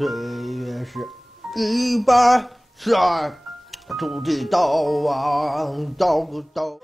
岁月是一把杀猪的刀啊，刀不刀？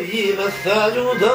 一把杀猪刀，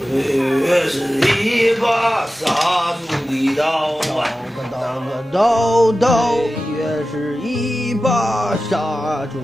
岁月是一把杀猪的刀啊，刀个刀刀，岁月是一把杀猪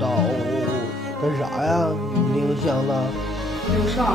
刀。干啥呀？你又想了？刘胜，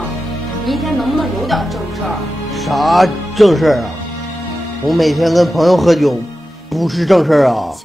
你一天能不能有点正事儿？啥正事儿啊？我每天跟朋友喝酒，不是正事儿啊。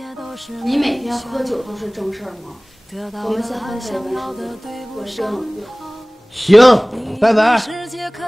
你每天喝酒都是正事儿吗？我们先分手吧，我先冷静。行，拜拜。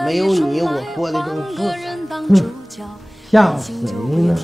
没有你，我过得更自在。哼，吓死谁呢？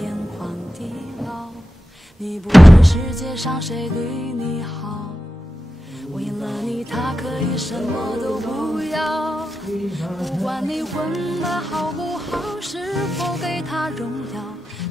为了你，他可以什么都不要。不管你混的好不好，是否给他荣耀，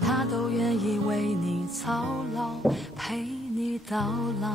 他都愿意为你操劳，陪你到老。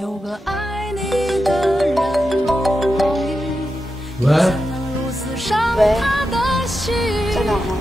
有个爱你的人不容易，喂，喂，在哪呢？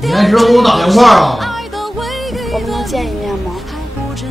你还知道给我打电话啊？我们能见一面吗？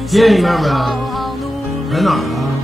见一面呗，在哪儿啊？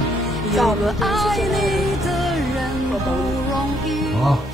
在我们去见我等你。好，你为何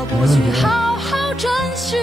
我不去好好珍惜？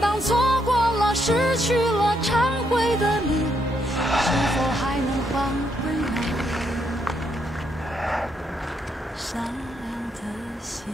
当错过了、失去了、忏悔的你，是否还能换回那善良的心？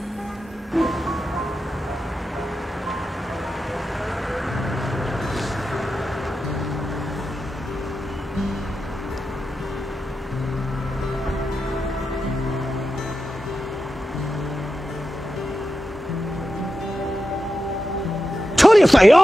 你谁呀？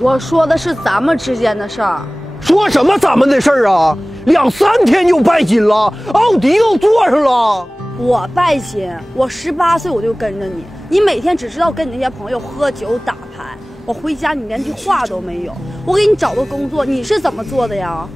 我说的是咱们之间的事儿。说什么咱们的事儿啊？两三天就拜金了，奥迪都坐上了。我拜金，我十八岁我就跟着你，你每天只知道跟你那些朋友喝酒打牌。我回家你连句话都没有。我给你找个工作，你是怎么做的呀？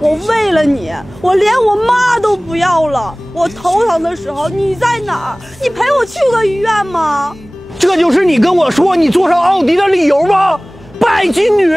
我为了你，我连我妈都不要了。我头疼的时候你在哪儿？你陪我去个医院吗？这就是你跟我说你坐上奥迪的理由吗？拜金女，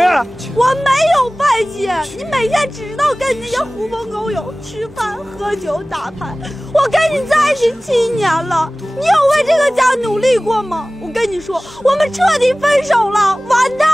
我没有拜金，你每天只知道跟那些狐朋狗友吃饭、喝酒、打牌。我跟你在一起七年了，你有为这个家努力过吗？我跟你说，我们彻底分手了，完蛋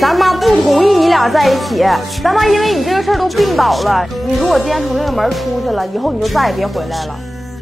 咱妈不同意你俩在一起，咱妈因为你这个事儿都病倒了。你如果今天从这个门出去了，以后你就再也别回来了。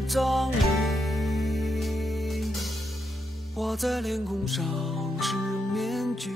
葬礼，画在脸孔上是面具，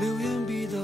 流言比到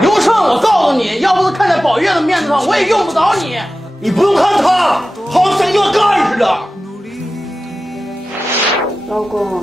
刘胜，我告诉你，要不是看在宝月的面子上，我也用不着你。你不用看他，好像像要干似的。老公，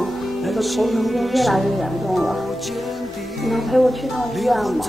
我的头疼病越来越严重了，你能陪我去趟医院吗？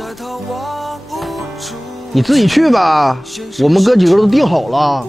你自己去吧，我们哥几个都定好了。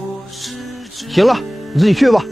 行了，你自己去吧。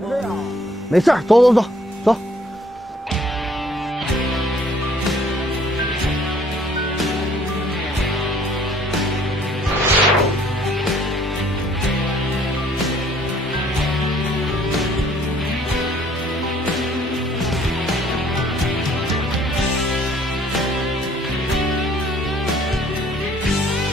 没事啊？没事，走走走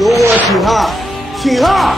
由我请他，请他。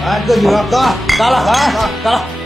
来，哥几个干，干了，来，干了。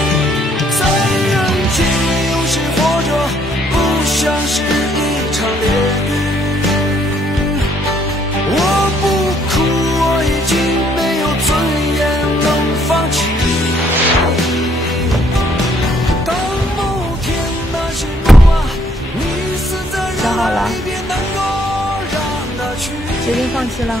决定放弃了。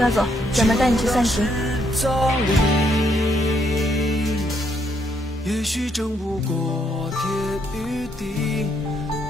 那走，姐妹带你去散心。也许争不过天与地，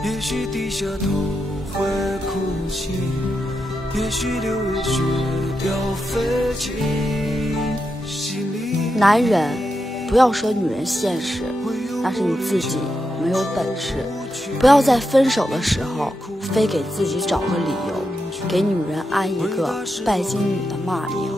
也许低下头会哭泣，也许六月雪要飞进心里。男人，不要说女人现实，那是你自己没有本事。不要在分手的时候非给自己找个理由，给女人安一个拜金女的骂名。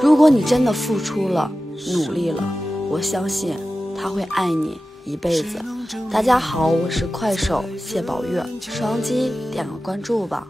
如果你真的付出了，努力了，我相信他会爱你一辈子。大家好，我是快手谢宝月，双击点个关注吧。